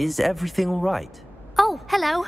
Is everything all right? Oh, hello.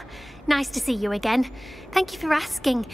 Nice to see you again. Thank you for asking.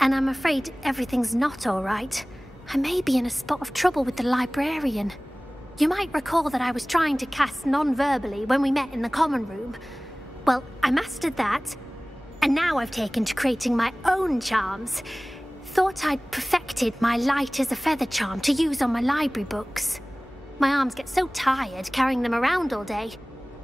And I'm afraid everything's not all right. I may be in a spot of trouble with the librarian. You might recall that I was trying to cast non-verbally when we met in the common room. Well, I mastered that, and now I've taken to creating my own charms. Thought I'd perfected my light as a feather charm to use on my library books. My arms get so tired carrying them around all day.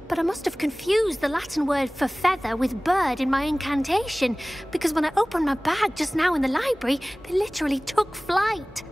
But I must have confused the Latin word for feather with bird in my incantation, because when I opened my bag just now in the library, they literally took flight.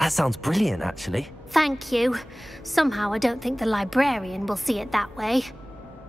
That sounds brilliant, actually. Thank you. Somehow I don't think the librarian will see it that way.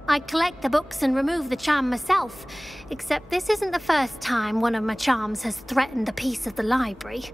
I collect the books and remove the charm myself, except this isn't the first time one of my charms has threatened the peace of the library.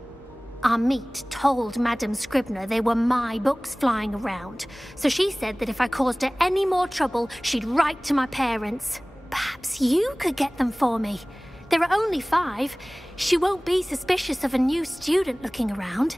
Amit told Madame Scribner they were my books flying around, so she said that if I caused her any more trouble, she'd write to my parents. Perhaps you could get them for me. There are only five. She won't be suspicious of a new student looking around.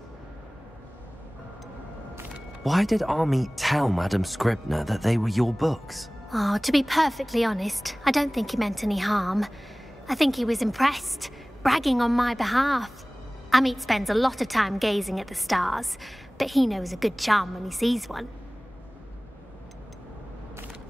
Why did Amit tell Madame Scribner that they were your books? Oh, to be perfectly honest, I don't think he meant any harm. I think he was impressed, bragging on my behalf. Amit spends a lot of time gazing at the stars, but he knows a good charm when he sees one.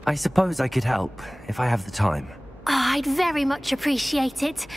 I suppose I could help, if I have the time. Oh, I'd very much appreciate it.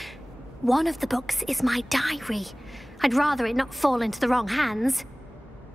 One of the books is my diary. I'd rather it not fall into the wrong hands.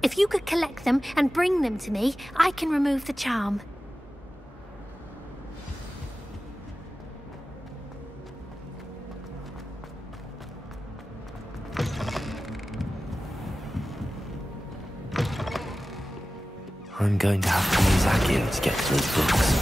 If you could collect them and bring them to me, I can remove the charm. I'm going to have to use Accio to get to those books.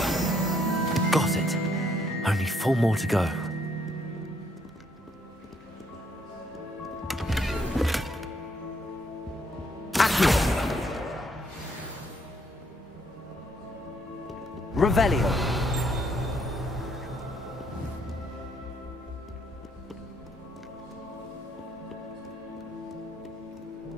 Got it. Only four more to go.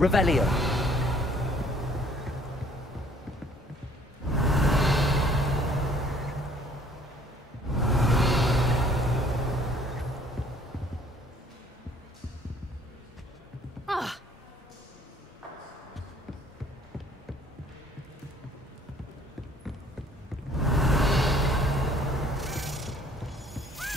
Revelio.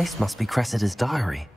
This must be Cressida's diary.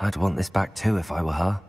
I'd want this back too if I were her.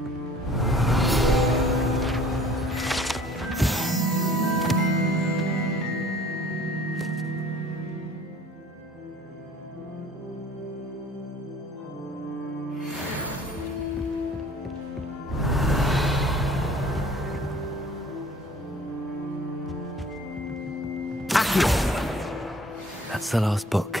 The last book.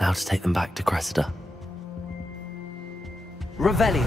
Now to take them back to Cressida. Revelio.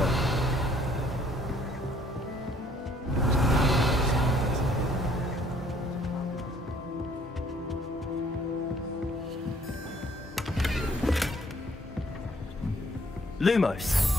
Lumos.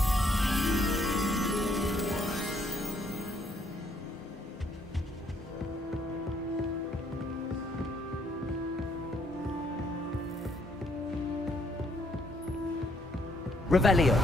Revelio.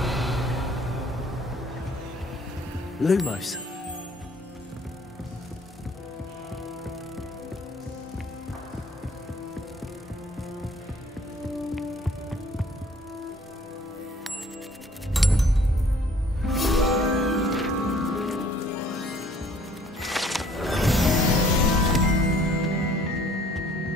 Lumos.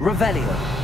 Revelio.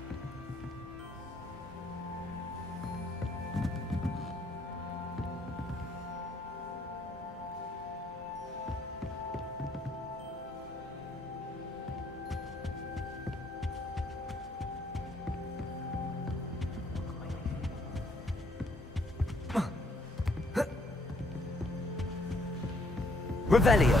Revelio.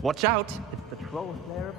Watch out! It's the troll slayer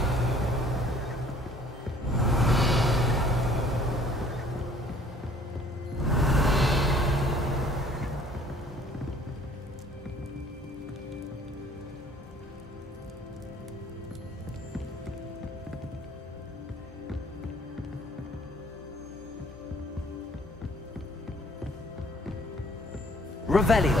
Revelio.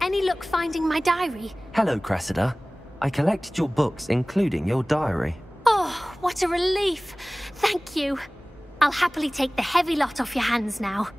Any luck finding my diary? Hello, Cressida. I collected your books, including your diary. Oh, what a relief. Thank you. I'll happily take the heavy lot off your hands now.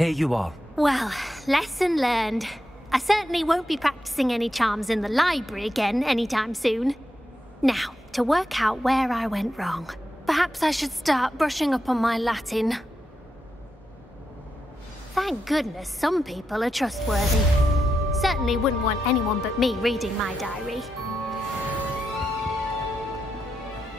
Here you are. Well, lesson learned. I certainly won't be practicing any charms in the library again anytime soon. Now, to work out where I went wrong. Perhaps I should start brushing up on my Latin. Thank goodness some people are trustworthy. Certainly wouldn't want anyone but me reading my diary.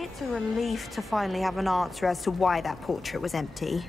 It's a relief to finally have an answer as to why that portrait was empty.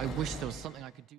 I wish there was something I could do.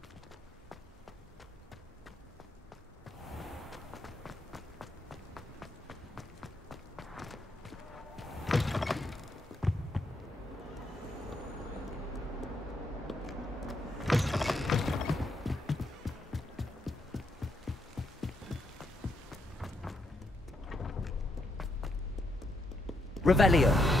Revelio.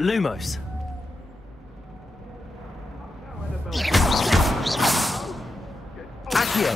Lumos. Accio.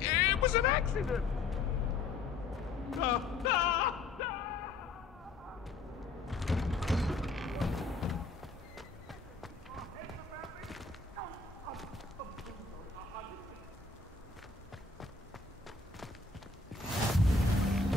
It was an accident.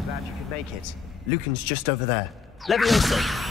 Glad you could make it. Lucan's just over there. Levioso!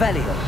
Revelio.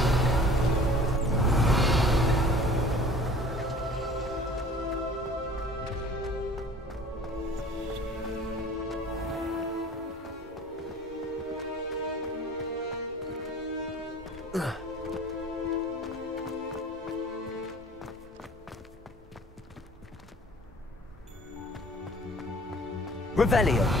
Revelio.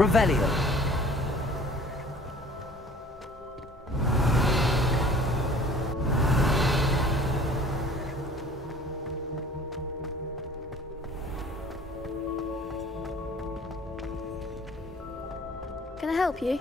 Revelio. Can I help you?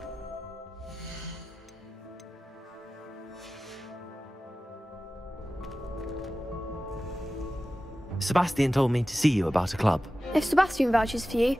Sebastian told me to see you about a club. If Sebastian vouches for you,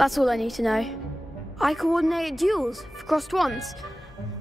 that's all I need to know. I coordinate duels for Crossed Wands.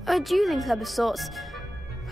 A dueling club of sorts.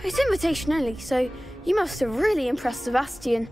It's invitation only, so you must have really impressed Sebastian.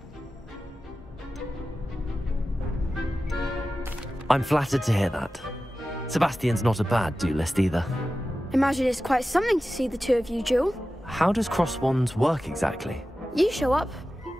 I'm flattered to hear that. Sebastian's not a bad duelist either. Imagine it's quite something to see the two of you duel. How does cross wands work exactly? You show up,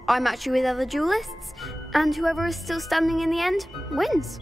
I match you with other duelists, and whoever is still standing in the end wins.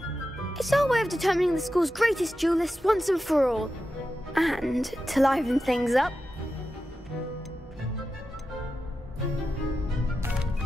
It's our way of determining the school's greatest duelist once and for all. And to liven things up,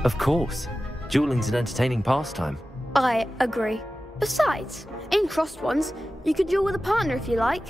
Of course. Dueling's an entertaining pastime. I agree. Besides, in Crossed Wands, you could duel with a partner if you like.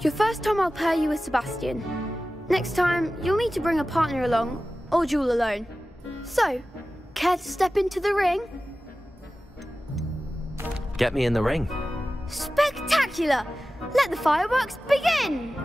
Your first time I'll pair you with Sebastian. Next time, you'll need to bring a partner along, or duel alone. So, care to step into the ring? Get me in the ring. Spectacular! Let the fireworks begin!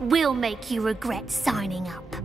We'll make you regret signing up.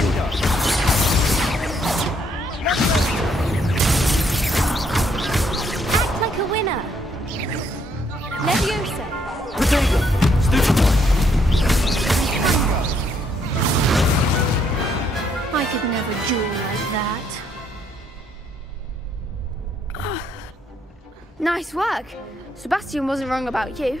Wrong about you.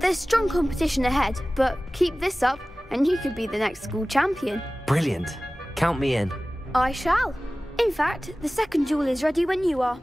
There's strong competition ahead, but keep this up and you could be the next school champion. Brilliant. Count me in. I shall. In fact, the second duel is ready when you are.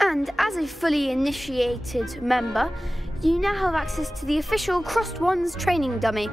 And as a fully initiated member, you now have access to the official Crossed Wands training dummy.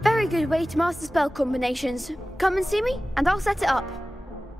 Very good way to master spell combinations. Come and see me, and I'll set it up.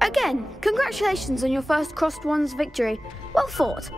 Again, congratulations on your first Crossed Wands victory. Well fought.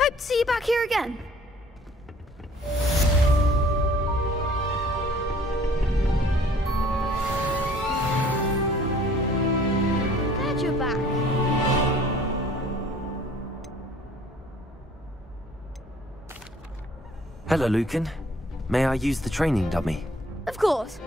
Hope to see you back here again. Glad you're back. Hello, Lucan. May I use the training dummy? Of course.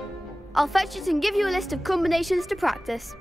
I'll fetch it and give you a list of combinations to practice.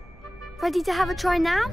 Ready to have a try now?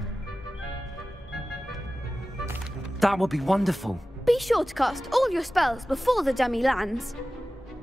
That would be wonderful. Be sure to cast all your spells before the dummy lands.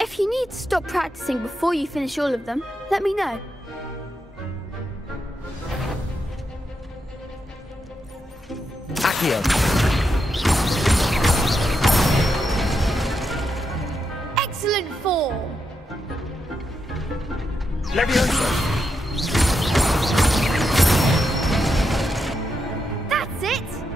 If you need to stop practicing before you finish all of them, let me know. Accio. Excellent form! Leviosa!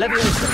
Leviosa!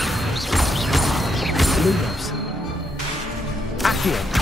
Lumos. Accio.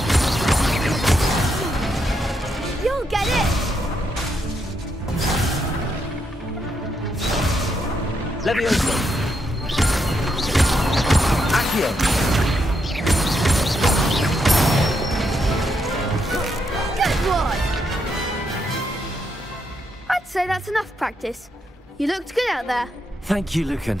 Out there. Thank you, Lucan.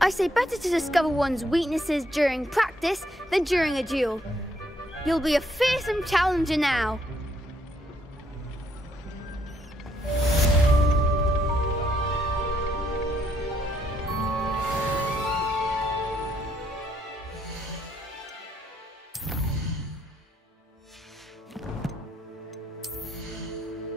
I say better to discover one's weaknesses during practice than during a duel. You'll be a fearsome challenger now.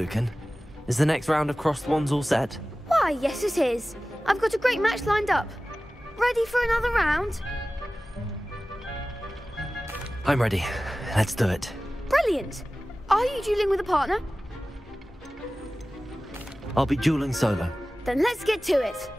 Lucan. Is the next round of crossed wands all set? Why, yes, it is. I've got a great match lined up. Ready for another round? I'm ready. Let's do it. Brilliant. Are you dueling with a partner? I'll be dueling solo. Then let's get to it.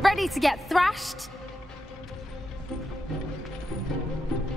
Ready to get thrashed?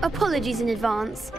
Apologies in advance.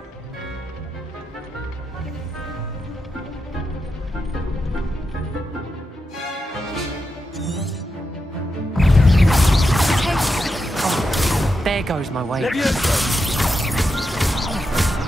There goes my way. Leviosa!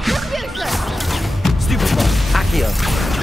Leviosa! Stupid one! Accio.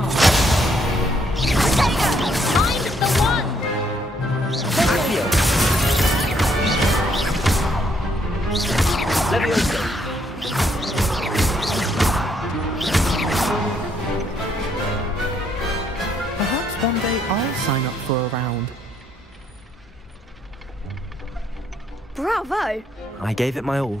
I gave it my all.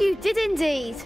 You did indeed.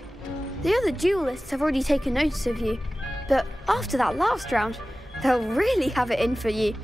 The other duelists have already taken notice of you, but after that last round, they'll really have it in for you.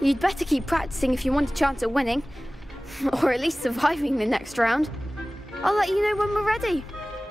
You'd better keep practicing if you want a chance at winning, or at least surviving the next round. I'll let you know when we're ready.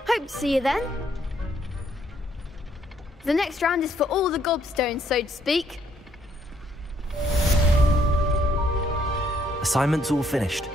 Hope to see you then. The next round is for all the gobstones, so to speak. Assignment's all finished.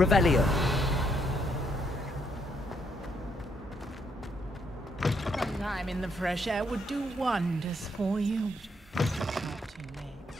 Revelio. Some time in the fresh air would do wonders for you. Not too late.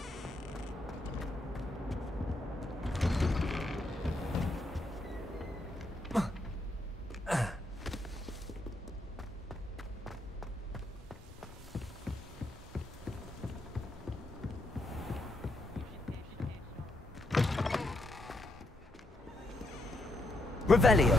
Revelio.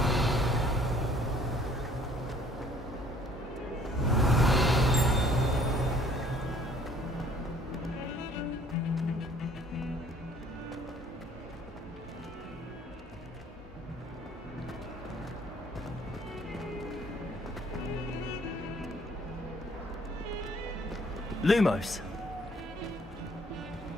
Lumos.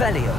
Revelio.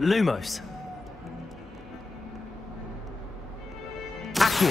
Lumos. Accio.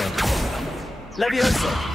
Levioso.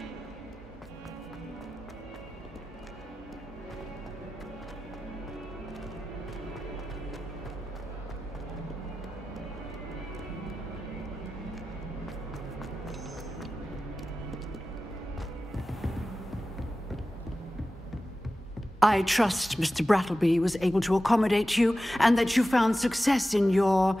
I trust Mr. Brattleby was able to accommodate you and that you found success in your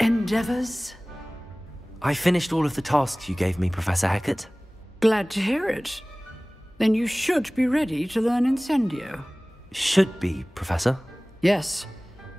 endeavors. I finished all of the tasks you gave me, Professor Hecat. Glad to hear it. Then you should be ready to learn Incendio. Should be, Professor. Yes.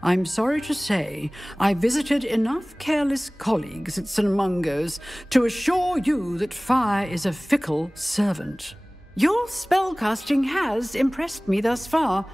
I'm sorry to say, I visited enough careless colleagues at St. Mungo's to assure you that fire is a fickle servant. Your spellcasting has impressed me thus far,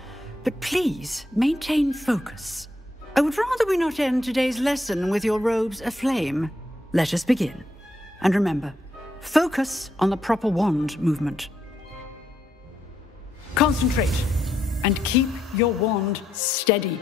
but please maintain focus. I would rather we not end today's lesson with your robes aflame. Let us begin. And remember, focus on the proper wand movement. Concentrate and keep your wand steady.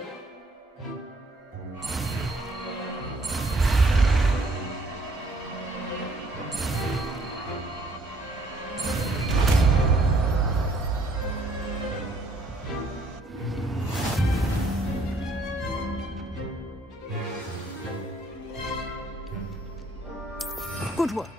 Good work.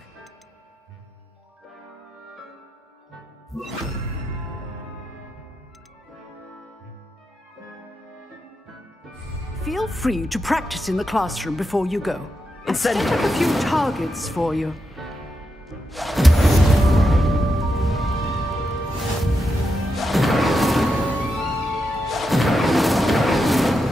Feel free to practice in the classroom before you go. Set up a few targets for you.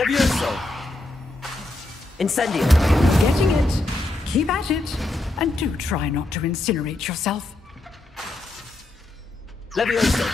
Levioso! Incendio! Getting it. Keep at it. And do try not to incinerate yourself. Levioso!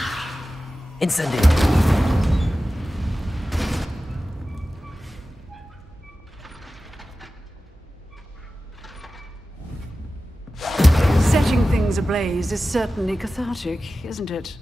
Incendio! Setting things ablaze is certainly cathartic, isn't it?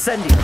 Incendio!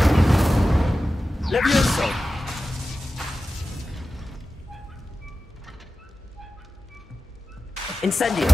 Levioso! Incendio!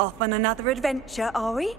Off on another adventure, are we?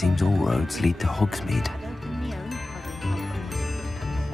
Seems all roads lead to Hogsmeade.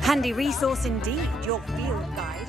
Handy resource indeed, your field guide.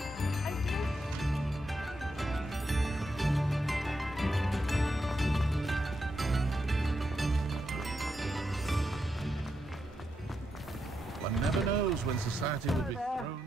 One never knows when society will be thrown.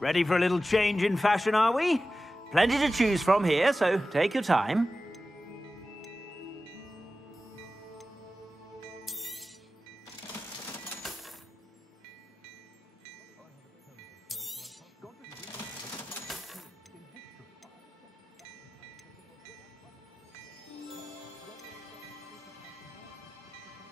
Ready for a little change in fashion, are we? Plenty to choose from here, so take your time.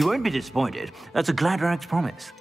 You won't be disappointed. That's a Gladrags promise.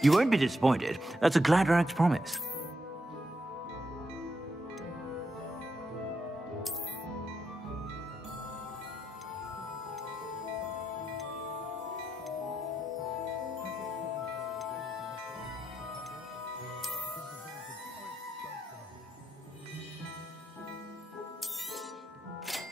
You won't be disappointed. That's a Gladrags promise.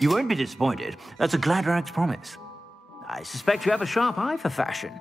You won't be disappointed. That's a Gladrags promise. I suspect you have a sharp eye for fashion.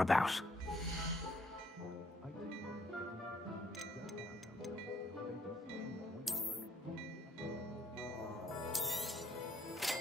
You're about.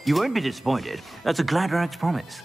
You won't be disappointed. That's a Gladrags promise.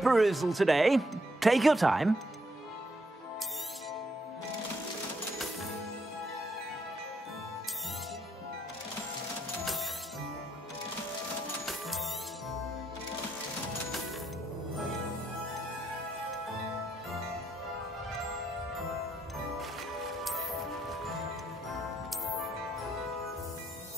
Perusal today. Take your time.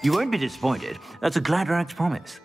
You won't be disappointed. That's a Gladrags promise.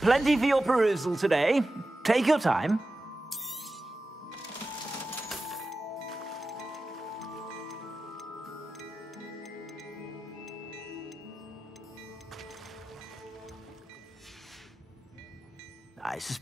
Plenty for your perusal today. Take your time.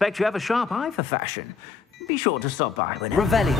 Suspect you have a sharp eye for fashion. Be sure to stop by whenever... Revelio.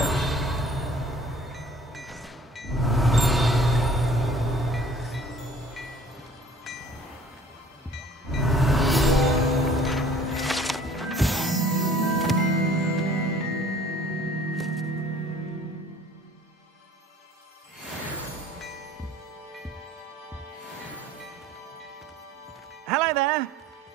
Hello there.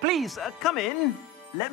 Please, uh, come in.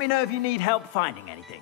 Let me know if you need help finding anything.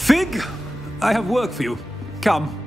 Fig, I have work for you. Come.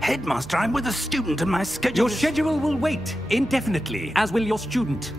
Headmaster, I'm with a student and my schedule Your schedule will wait indefinitely, as will your student.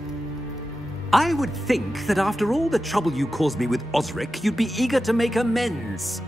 I would think that after all the trouble you caused me with Osric, you'd be eager to make amends.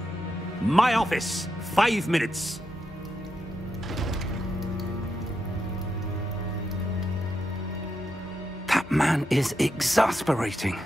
My office, five minutes. That man is exasperating.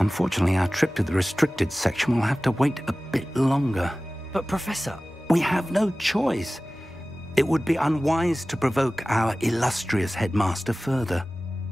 Unfortunately, our trip to the restricted section will have to wait a bit longer. But, Professor... We have no choice. It would be unwise to provoke our illustrious headmaster further.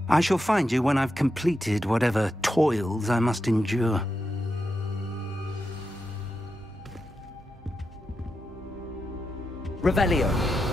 I shall find you when I've completed whatever toils I must endure. Revelio.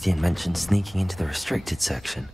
Sebastian mentioned sneaking into the restricted section.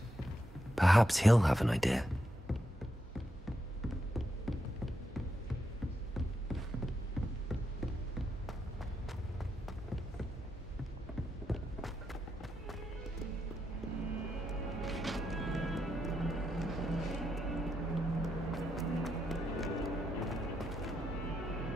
Perhaps he'll have an idea.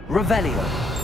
Revelio.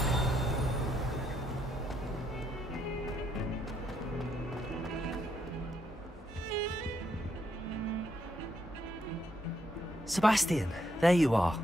Sebastian, there you are.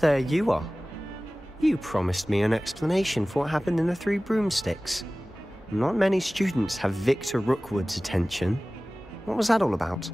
There you are. You promised me an explanation for what happened in the Three Broomsticks. Not many students have Victor Rookwood's attention. What was that all about?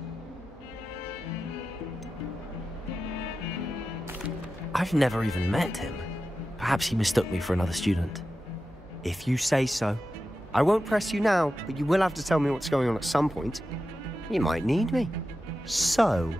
I've never even met him. Perhaps he mistook me for another student. If you say so. I won't press you now, but you will have to tell me what's going on at some point. You might need me. So,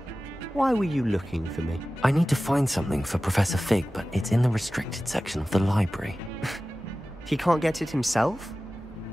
why were you looking for me? I need to find something for Professor Fig, but it's in the restricted section of the library. he can't get it himself?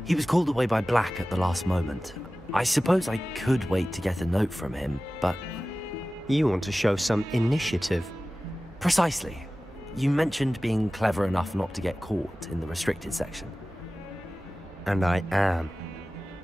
He was called away by Black at the last moment. I suppose I could wait to get a note from him, but... You want to show some initiative. Precisely. You mentioned being clever enough not to get caught in the restricted section. And I am.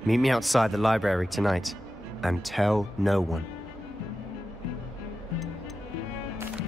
Meet me outside the library tonight, and tell no one.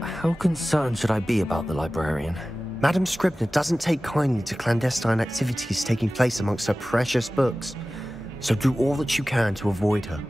How concerned should I be about the librarian? Madam Scribner doesn't take kindly to clandestine activities taking place amongst her precious books, so do all that you can to avoid her.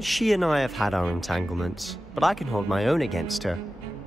She and I have had our entanglements, but I can hold my own against her.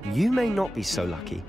You may not be so lucky.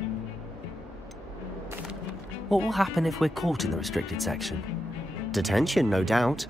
What will happen if we're caught in the restricted section? Detention, no doubt.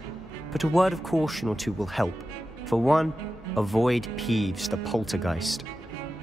But a word of caution or two will help. For one, avoid Peeves the poltergeist.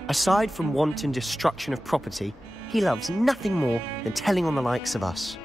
Aside from wanton destruction of property, he loves nothing more than telling on the likes of us.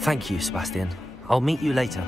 Thank you, Sebastian. I'll meet you later.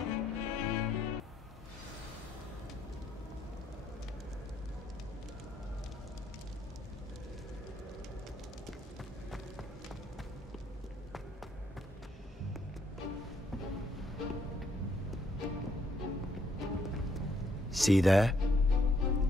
See there?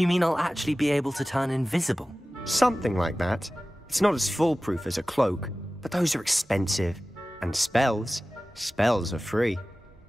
You mean I'll actually be able to turn invisible? Something like that. It's not as foolproof as a cloak, but those are expensive. And spells, spells are free.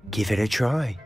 Give it a try.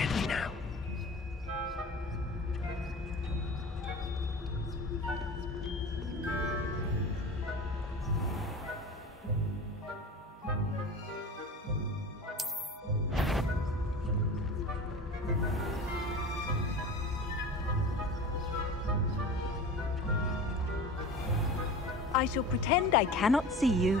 Shall pretend I cannot see you.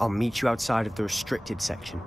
I'll meet you outside of the restricted section.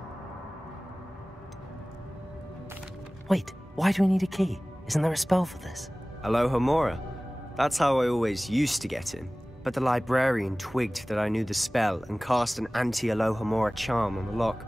Wait, why do we need a key? Isn't there a spell for this? Alohomora. That's how I always used to get in. But the librarian twigged that I knew the spell and cast an anti-Alohomora charm on the lock.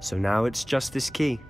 So now it's just this key.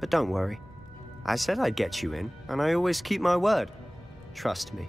But don't worry. I said I'd get you in, and I always keep my word. Trust me.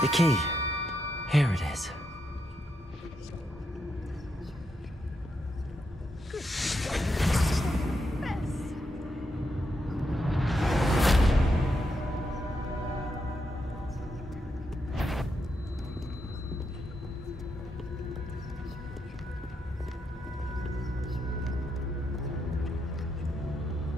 The key. Here it is.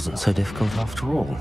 Wasn't so difficult after all.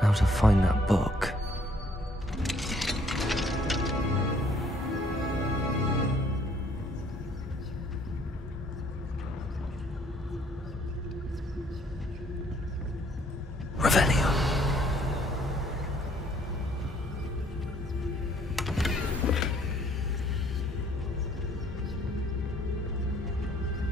Now to find that book.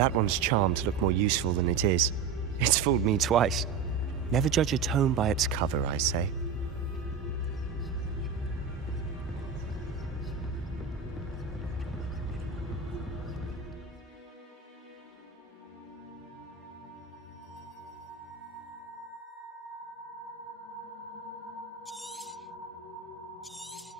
That one's charmed to look more useful than it is. It's fooled me twice. Never judge a tome by its cover, I say.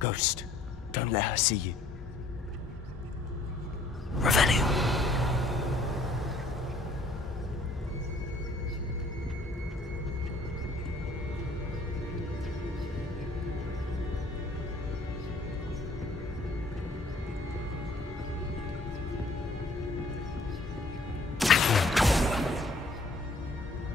Ghost, don't let her see you.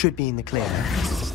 Should be in the clear.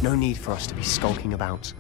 No need for us to be skulking about.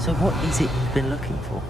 So what is it you've been looking for?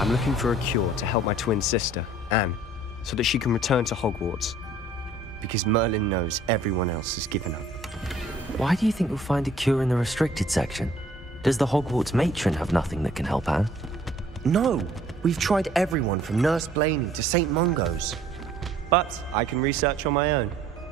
I'm looking for a cure to help my twin sister, Anne, so that she can return to Hogwarts. because Merlin knows everyone else has given up. Why do you think we'll find a cure in the restricted section? Does the Hogwarts matron have nothing that can help Anne? No! We've tried everyone from Nurse Blainey to St. Mungo's. But I can research on my own.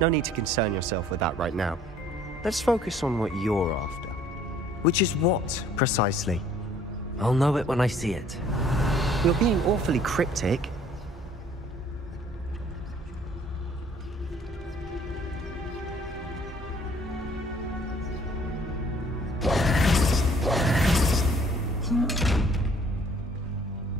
No need to concern yourself with that right now. Let's focus on what you're after. Which is what, precisely? I'll know it when I see it. You're being awfully cryptic.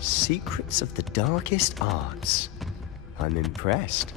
Secrets of the darkest arts. I'm impressed.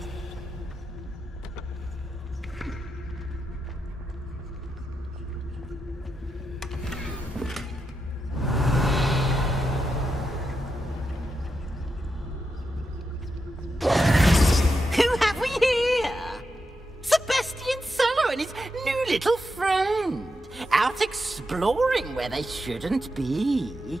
Shouldn't be.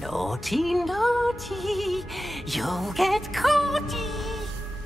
Naughty, naughty. You'll get caughty.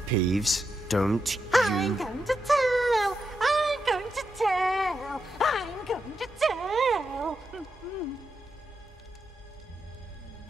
Peeves, don't you... I'm going to tell. I'm going to tell. I'm going to tell. Mm-hmm.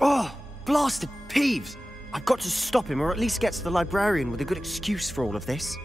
Oh, blasted Peeves! I've got to stop him, or at least get to the librarian with a good excuse for all of this.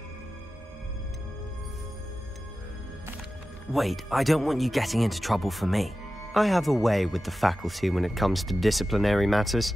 Wait, I don't want you getting into trouble for me. I have a way with the faculty when it comes to disciplinary matters.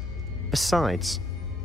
Besides,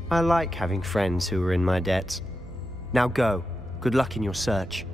I like having friends who are in my debt. Now go. Good luck in your search.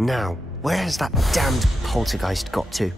Now, where has that damned poltergeist got to?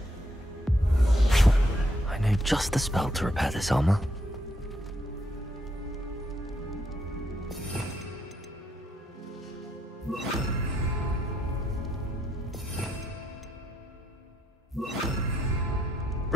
I know just the spell to repair this armor.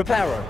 Reparo.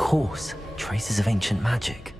Course, traces of ancient magic.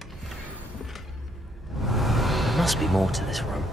There must be more to this room.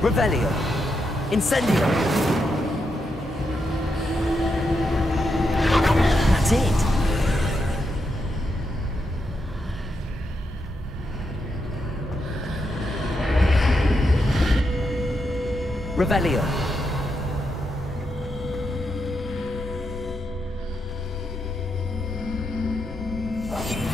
Revelio. Incendio. That's it. Revelio.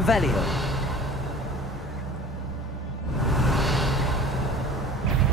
Revelio.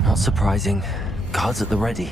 Not surprising. Guards at the ready.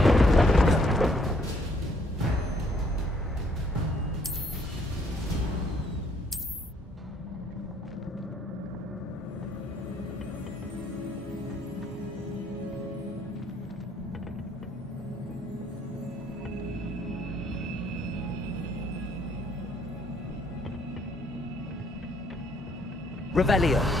Revelio.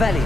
Revelio.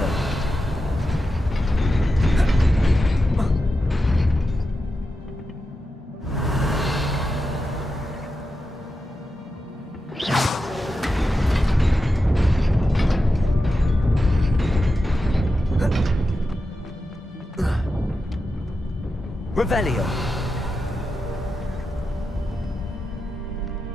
Revelio.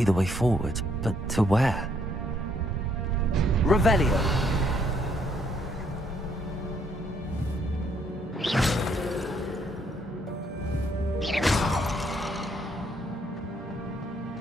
Be the way forward, but to where? Revelio.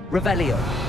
Revelio.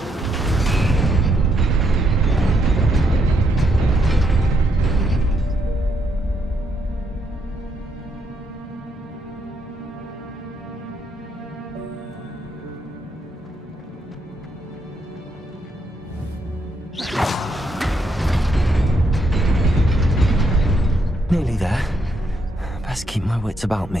About me.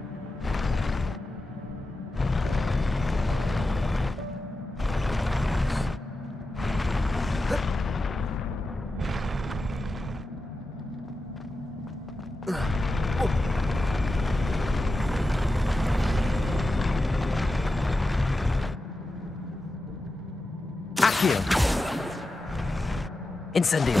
Incendio.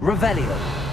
Revelio.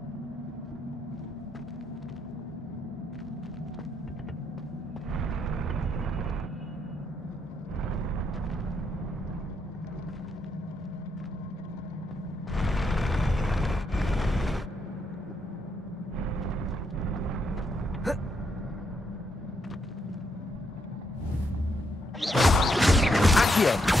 Accio.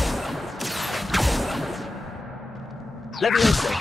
Levioso. Accio.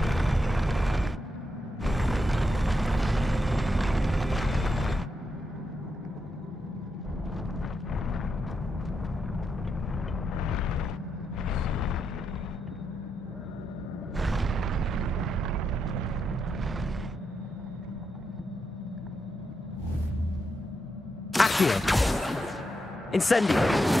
Incendio.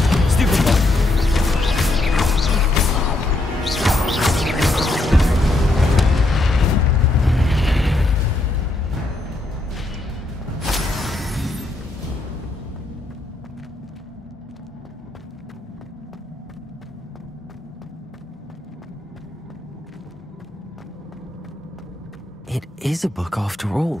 Is a book after all.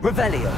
Revelio.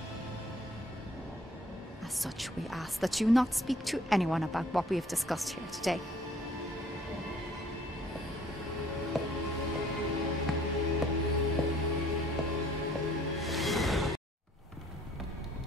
As such, we ask that you not speak to anyone about what we have discussed here today.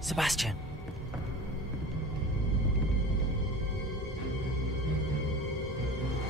Sebastian.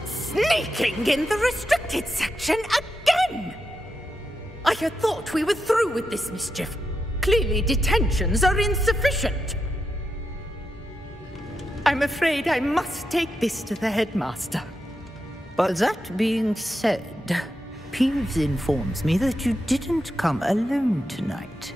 Sneaking in the restricted section again! I had thought we were through with this mischief. Clearly detentions are insufficient. I'm afraid I must take this to the headmaster. But that being said, Peeves informs me that you didn't come alone tonight.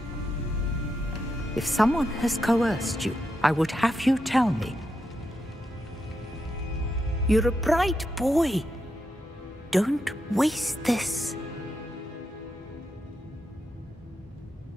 If someone has coerced you, I would have you tell me. You're a bright boy. Don't waste this.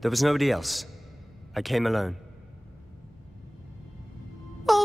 There was nobody else. I came alone.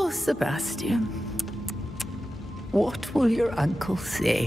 Oh, Sebastian. What will your uncle say?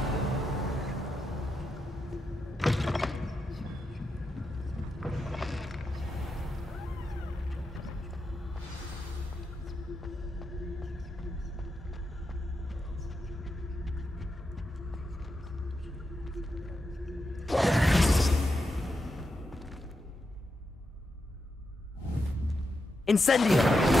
Incendio!